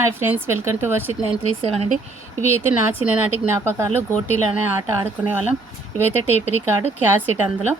Hi friends welcome to Varshith nine three seven అండి. ఇవి అయితే నా చిన్ననాటి జ్ఞాపకాలు గోటీలు అనే ఆట ఆడుకునే వాళ్ళం. ఇవైతే టేపరీ కార్డు క్యాసెట్ అందులో.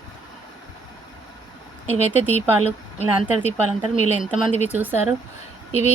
ఇవైతే దీపాలు లాంతర్ దీపాలు అంటారు. మీరు ఎంతమంది ఇవి చూస్తారు ఇవి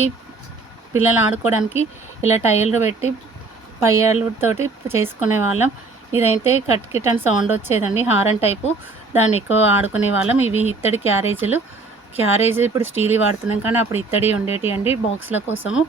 పిల్లలు ఆడుకోవడానికి ఇలా టైర్లు పెట్టి పయ్యలతోటి చేసుకునే వాళ్ళం. ఇదైతే కట్ కిట్ అని సౌండ్ వచ్చేదండి. Horn type. దాన్ని ఎక్కువ ఆడుకునే వాళ్ళం. ఇవి ఇత్తడి క్యారేజీలు. క్యారేజ్ ఇప్పుడు స్టీల్ వాడుతున్నాం కానీ అప్పుడు ఇత్తడి ఉండేటి అండి బాక్స్ల కోసము.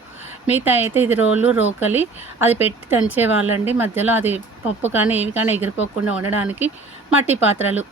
మిగతా అయితే ఇది రోళ్ళు రోకలి అది పెట్టి దంచే వాళ్ళండి. మధ్యలో అది పప్పు కానీ ఏవి కానీ ఎగిరిపోకుండా ఉండడానికి మట్టి పాత్రలు.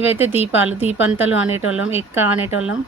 ఇవైతే దీపాలు దీపంతలు అనేటోళ్ళం ఎక్క అనేటోళ్ళం.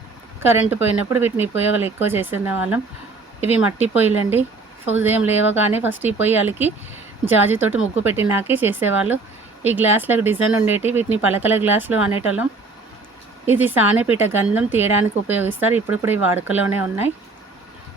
కరెంటు పోయినప్పుడు వీటిని ఉపయోగాలు ఎక్కువ చేసిన వాళ్ళం. ఇవి మట్టి పొయ్యిలండి. ఉదయం లేవగానే ఫస్ట్ ఈ పొయ్యి అలికి జాజితోటి ముగ్గు పెట్టినాకే చేసేవాళ్ళు. ఈ గ్లాసులకు డిజైన్ ఉండేటి వీటిని పలకల గ్లాసులు అనేటోళ్ళం. ఇది సానెపీట గంధం తీయడానికి ఉపయోగిస్తారు. ఇప్పుడు కూడా ఈ వాడుకలోనే ఉన్నాయి.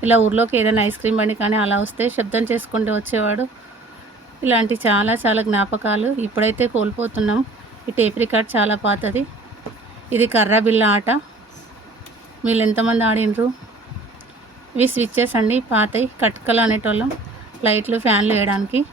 ఇలా ఊర్లోకి ఏదైనా ఐస్ క్రీమ్ బండి కానీ అలా వస్తే శబ్దం చేసుకుంటూ వచ్చేవాడు. ఇలాంటి చాలా చాలా జ్ఞాపకాలు ఇప్పుడైతే కోల్పోతున్నాం. ఈ టేప్ రికార్డ్ చాలా పాతది. ఇది కర్ర బిల్ల ఆట. వీళ్ళు ఎంతమంది ఆడినరు? ఇవి స్విచ్చెస్ అండి పాతయి. కట్కలు అనేటోళ్ళం. లైట్లు ఫ్యాన్లు వేయడానికి.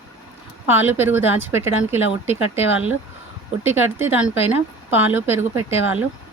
పాలు పెరుగు దాచిపెట్టడానికి ఇలా ఉట్టి కట్టేవాళ్ళు. ఉట్టి కడితే దానిపైన పాలు పెరుగు పెట్టేవాళ్ళు.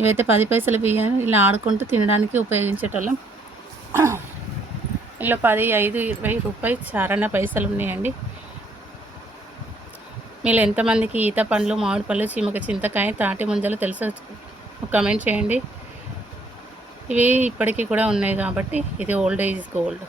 ఇవైతే పది పైసలు బియ్యం ఇలా ఆడుకుంటూ తినడానికి ఉపయోగించేటోళ్ళం. ఇలా పది ఐదు ఇరవై రూపాయలు చారణ పైసలు ఉన్నాయండి. మీరు ఎంతమందికి ఈత పండ్లు మామిడి పళ్ళు చీమక చింతకాయ తాటి ముంజలు తెలుసు కమెంట్ చేయండి. ఇవి ఇప్పటికీ కూడా ఉన్నాయి కాబట్టి ఇది ఓల్డ్ ఏజ్ గోల్డ్.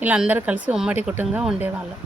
వీళ్ళందరూ కలిసి ఉమ్మడి కుటుంబంగా ఉండేవాళ్ళం.